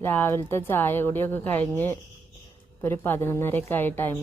രാവിലത്തെ ചായ കൂടിയൊക്കെ കഴിഞ്ഞ് ഇപ്പൊ ഒരു പതിനൊന്നരയൊക്കെ ആയി ടൈം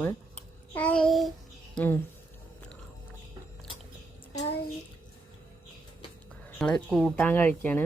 ഞങ്ങൾ കൂട്ടാൻ കഴിക്കാണ്.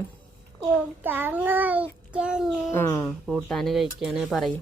ആ കൂട്ടാൻ കഴിക്കാണ് പറയും.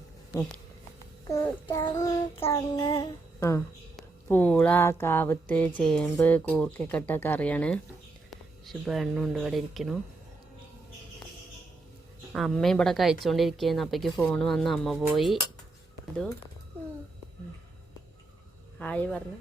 ആ പൂള കാവത്ത് ചേമ്പ് കൂർക്കൊക്കെ ഇട്ട എണ്ണ ഉണ്ട് ഇവിടെ ഇരിക്കണു അമ്മ ഇവിടെ കഴിച്ചോണ്ടിരിക്കുന്നു അപ്പേക്ക് ഫോൺ വന്ന് അമ്മ പോയി. ഇത്. ഹായ് പറഞ്ഞു.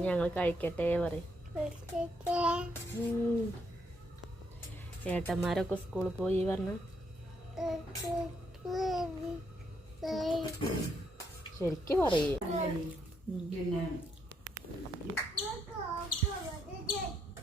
ഞങ്ങൾ കഴിക്കട്ടെ പറയും. ഏട്ടന്മാരൊക്കെ സ്കൂളിൽ പോയി പറഞ്ഞു. ശരിക്കും പറയും.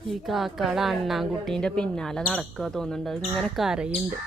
ഈ കാക്കാട് അണ്ണാൻകുട്ടീന്റെ പിന്നാലെ നടക്കുക തോന്നുന്നുണ്ട്. ഇങ്ങനെ കരയുണ്ട്.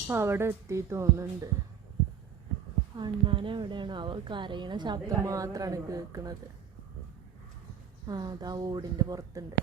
അപ്പം അവിടെ എത്തി തോന്നുന്നുണ്ട്. അണ്ണാനെ എവിടെയാണ്? അവ കരയണ ശബ്ദം മാത്രമാണ് കേൾക്കുന്നത് ആ അതാ ഓടിന്റെ പുറത്തുണ്ട്.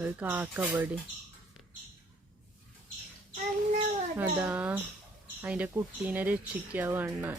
ഒരു കാക്ക പടി അതാ അതിന്റെ കുട്ടീനെ രക്ഷിക്കാവ് അണ്ണാൻ.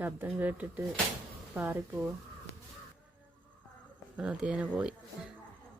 ശബ്ദം കേട്ടിട്ട് പാറിപ്പോവും. അതേനെ പോയി.